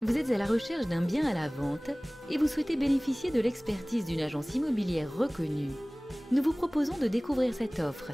Vous êtes à la recherche d'un bien à la vente et vous souhaitez bénéficier de l'expertise d'une agence immobilière reconnue. Nous vous proposons de découvrir cette offre.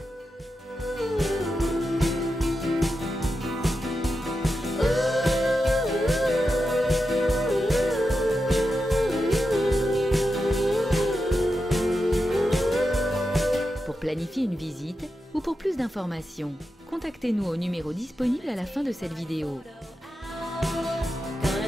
Pour planifier une visite ou pour plus d'informations, contactez-nous au numéro disponible à la fin de cette vidéo.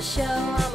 show